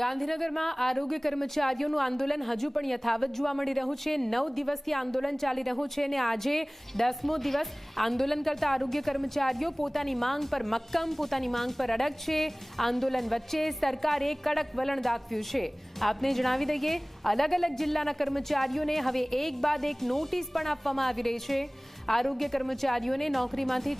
ગાંધીનગરમાં આરોગ્ય કર્મચારીઓનું આંદોલન હજુ પણ યથાવત જોવા મળી રહ્યું છે. નવ દિવસથી આંદોલન ચાલી રહ્યું છે અને આજે દસમો દિવસ આંદોલન કરતા આરોગ્ય કર્મચારીઓ પોતાની માંગ પર મક્કમ, પોતાની માંગ પર અડગ છે. આંદોલન વચ્ચે સરકારે કડક વલણ દાખવ્યું છે. આપને જણાવી દઈએ, અલગ અલગ જિલ્લાના કર્મચારીઓને હવે એક બાદ એક નોટિસ પણ આપવામાં આવી રહી છે. આરોગ્ય કર્મચારીઓને નોકરીમાંથી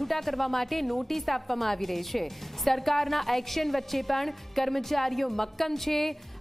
છૂટા કરવા માટે નોટિસ આપવામાં આવી રહી છે. સરકારના એક્શન વચ્ચે પણ કર્મચારીઓ મક્કમ છે.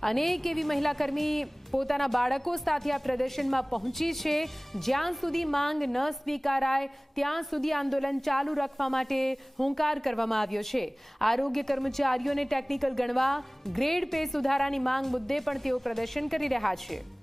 અનેક એવી મહિલા કર્મી પોતાના બાળકો સાથે આ પ્રદર્શનમાં પહોંચી છે. જ્યાં સુધી માંગ ન સ્વીકારાય, ત્યાં સુધી આંદોલન ચાલુ રાખવા માટે હુંકાર કરવામાં આવ્યો છે. આરોગ્ય કર્મચારીઓને ટેકનિકલ ગણવા, ગ્રેડ પે સુધારાની માંગ મુદ્દે પણ તેઓ પ્રદર્શન કરી રહ્યા છે.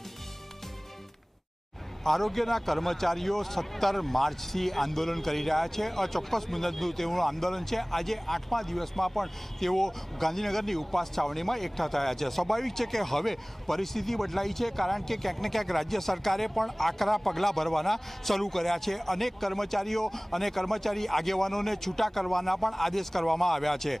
આરોગ્યના કર્મચારીઓ સત્તર માર્ચથી આંદોલન કરી રહ્યા છે. અચોક્કસ મુદતનું તેઓનું આંદોલન છે. આજે આઠમા દિવસમાં પણ તેઓ ગાંધીનગરની ઉપવાસ છાવણીમાં એકઠા થયા છે. સ્વાભાવિક છે કે હવે પરિસ્થિતિ બદલાઈ છે, કારણ કે ક્યાંક ને ક્યાંક રાજ્ય સરકારે પણ આકરા પગલાં ભરવાના શરૂ કર્યા છે. અનેક કર્મચારીઓ અને કર્મચારી આગેવાનોને છૂટા કરવાના પણ આદેશ કરવામાં આવ્યા છે.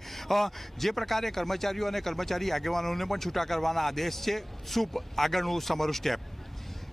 જે પ્રકારે કર્મચારીઓ અને કર્મચારી આગેવાનોને પણ છૂટા કરવાના આદેશ છે, શું આગળનું સમરું સ્ટેપ?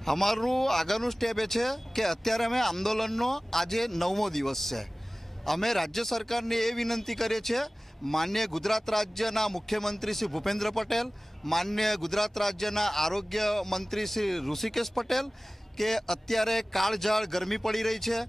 અમારું આગળનું સ્ટેપ એ છે કે અત્યારે અમે આંદોલનનો આજે નવમો દિવસ છે. અમે રાજ્ય સરકારને એ વિનંતી કરીએ છીએ, માન્ય ગુજરાત રાજ્યના મુખ્યમંત્રી શ્રી ભૂપેન્દ્ર પટેલ, માન્ય ગુજરાત રાજ્યના આરોગ્ય મંત્રી શ્રી ઋષિકેશ પટેલ કે અત્યારે કાળઝાળ ગરમી પડી રહી છે.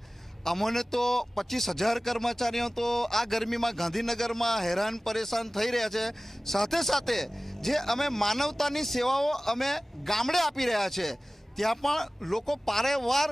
અમને તો પચીસ હજાર કર્મચારીઓ તો આ ગરમીમાં ગાંધીનગરમાં હેરાન પરેશાન થઈ રહ્યા છે. સાથે સાથે જે અમે માનવતાની સેવાઓ અમે ગામડે આપી રહ્યા છે ત્યાં પણ લોકો પારેવાર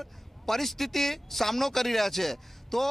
પરિસ્થિતિ સામનો કરી રહ્યા છે. તો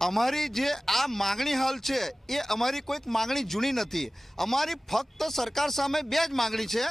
અમારી જે આ માગણી હાલ છે, એ અમારી કોઈક માગણી જૂની નથી. અમારી ફક્ત સરકાર સામે બે જ માગણી છે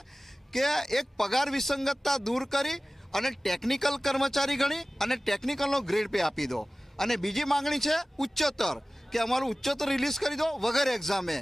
કે એક પગાર વિસંગતતા દૂર કરી અને ટેકનિકલ કર્મચારી ગણી અને ટેકનિકલનો ગ્રેડ પે આપી દો. અને બીજી માંગણી છે ઉચ્ચતર, કે અમારું ઉચ્ચતર રિલીઝ કરી દો વગર એક્ઝામે.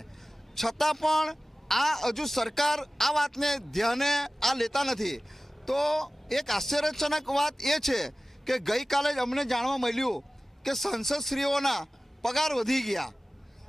છતાં પણ આ હજુ સરકાર આ વાતને ધ્યાને આ લેતા નથી. તો એક આશ્ચર્યજનક વાત એ છે કે ગઈકાલે જ અમને જાણવા મળ્યું કે સંસદશ્રીઓના પગાર વધી ગયા.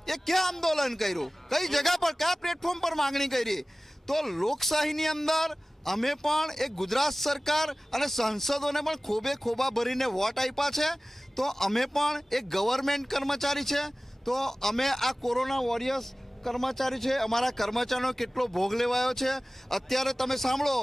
એ ક્યાં આંદોલન કર્યું? કઈ જગા પર, કયા પ્લેટફોર્મ પર માંગણી કરી? તો લોકશાહીની અંદર અમે પણ એક ગુજરાત સરકાર અને સાંસદોને પણ ખોબે ખોબા ભરીને વોટ આપ્યા છે. તો અમે પણ એક ગવર્મેન્ટ કર્મચારી છે. તો અમે આ કોરોના વોરિયર્સ કર્મચારી છે અમારા કર્મચારીનો કેટલો ભોગ લેવાયો છે. અત્યારે તમે સાંભળો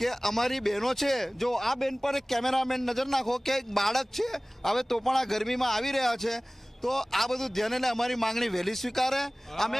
કે અમારી બહેનો છે જો આ બેન પર એક કેમેરામેન નજર નાખો કે એક બાળક છે હવે તો પણ આ ગરમીમાં આવી રહ્યા છે. તો આ બધું ધ્યાને લઈને અમારી માંગણી વહેલી સ્વીકારે. અમે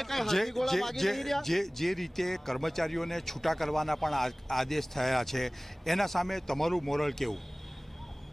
જે જે રીતે કર્મચારીઓને છૂટા કરવાના પણ આદેશ થયા છે એના સામે તમારું મોરલ કેવું?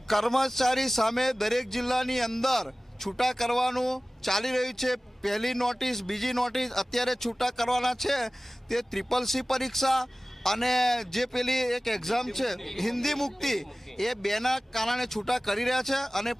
કર્મચારી સામે દરેક જિલ્લાની અંદર છૂટા કરવાનું ચાલી રહ્યું છે. પહેલી નોટિસ, બીજી નોટિસ અત્યારે છૂટા કરવાના છે. તે ટ્રિપલ સી પરીક્ષા અને જે પેલી એક એક્ઝામ છે, હિન્દી મુક્તિ, એ બેના કારણે છૂટા કરી રહ્યા છે અને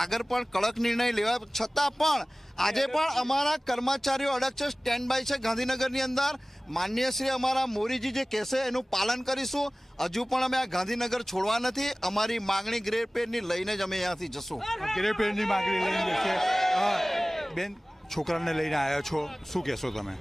આગળ પણ કડક નિર્ણય લેવા છતાં પણ આજે પણ અમારા કર્મચારીઓ અડગ છે. સ્ટેન્ડ બાય છે ગાંધીનગરની અંદર. માન્ય શ્રી અમારા મોરીજી જે કહેશે એનું પાલન કરીશું. હજુ પણ અમે આ ગાંધીનગર છોડવા નથી. અમારી માગણી ગ્રેડ પેડની લઈને જ અમે અહીંયાથી જશું. ગ્રેપેડની માંગણી લઈને જશે. બેન છોકરાને લઈને આવ્યા છો? શું કહેશો તમે?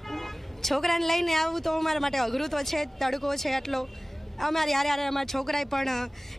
છોકરાને લઈને આવવું તો અમારા માટે અઘરું તો છે તડકો છે એટલો. અમારી હારે હારે અમારા છોકરાએ પણ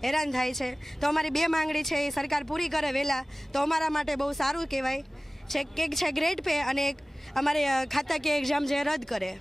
હેરાન થાય છે. તો અમારી બે માંગણી છે એ સરકાર પૂરી કરે વહેલા તો અમારા માટે બહુ સારું કહેવાય. છે કે એક છે ગ્રેડ પે અને એક અમારે ખાતાકીય એક્ઝામ જે રદ કરે.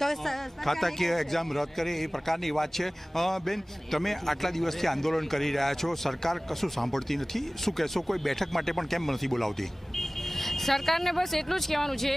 તો ખાતાકીય. એક્ઝામ રદ કરે એ પ્રકારની વાત છે. બેન તમે આટલા દિવસથી આંદોલન કરી રહ્યા છો. સરકાર કશું સાંભળતી નથી. શું કહેશો? કોઈ બેઠક માટે પણ કેમ નથી બોલાવતી? સરકારને બસ એટલું જ કહેવાનું છે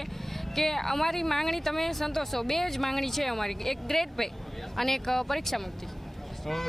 કે અમારી માંગણી તમે સંતોષો. બે જ માંગણી છે અમારી. એક ગ્રેડ પે અને એક પરીક્ષા મુક્તિ.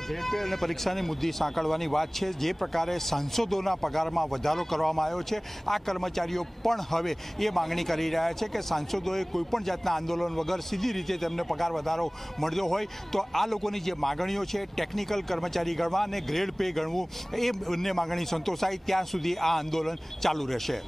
ગ્રેડ પે અને પરીક્ષાની મુદ્દે સાંકળવાની વાત છે. જે પ્રકારે સાંસદોના પગારમાં વધારો કરવામાં આવ્યો છે, આ કર્મચારીઓ પણ હવે એ માંગણી કરી રહ્યા છે કે સાંસદોએ કોઈપણ જાતના આંદોલન વગર સીધી રીતે તેમને પગાર વધારો મળ્યો હોય તો આ લોકોની જે માગણીઓ છે, ટેકનિકલ કર્મચારી ગણવા અને ગ્રેડ પે ગણવું, એ બંને માગણી સંતોષાય. ત્યાં સુધી આ આંદોલન ચાલુ રહેશે.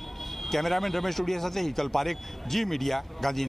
કેમેરામેન રમેશ ટુડિયા સાથે હિતલ પારેખ જી મીડિયા ગાંધી